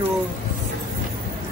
You.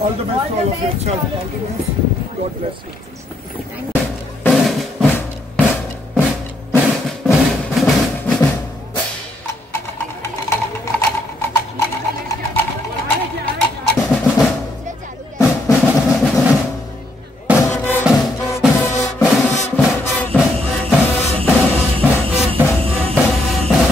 All the best to all of you. Chal, all the best. God bless you.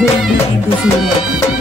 Welcome them to India and to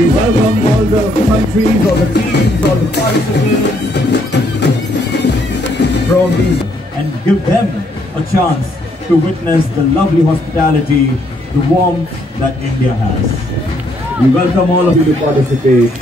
We welcome all the countries, all the teams, all the participants from these and give them a chance to witness the lovely hospitality, the warmth that India has. We welcome all of you to participate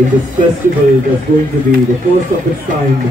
in this festival that's going to be the first of its kind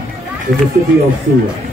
in the city of Surat.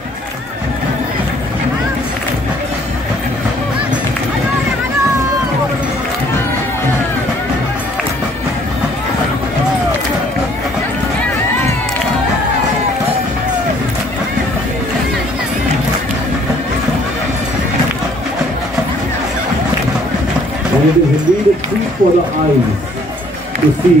For the eyes to see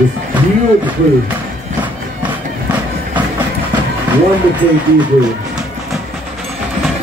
this beautiful, wonderful people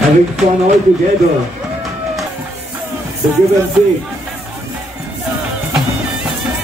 having fun all together. The give and take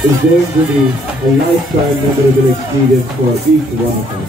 is going to be a lifetime memorable experience for each one of us.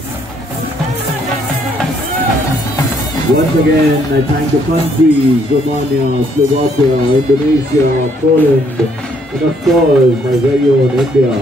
Once again, I thank the countries, Romania, Slovakia, Indonesia, Poland, and of course, my very own India,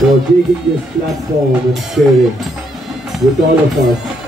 for taking this platform and sharing with all of us.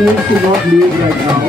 schools to not leave right now.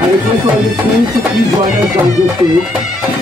I request all the schools to please join us down the stage.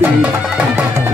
stage,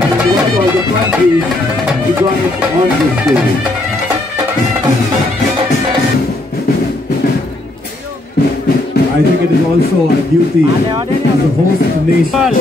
and one the front to join us on the stage. I think it is also a duty as a host nation.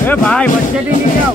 ए भाई बच्चे नहीं आओ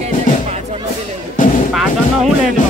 पाचन ना हूँ लेने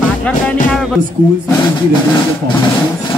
पाचन का नहीं आवे स्कूल्स की regular performance.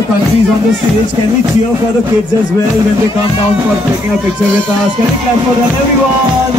The countries on the stage. Can we cheer for the kids as well when they come down for taking a picture with us? Can we clap for them, everyone?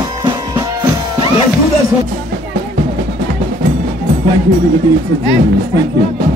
Let's do this one. Thank you to the teams. Thank you.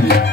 Amen.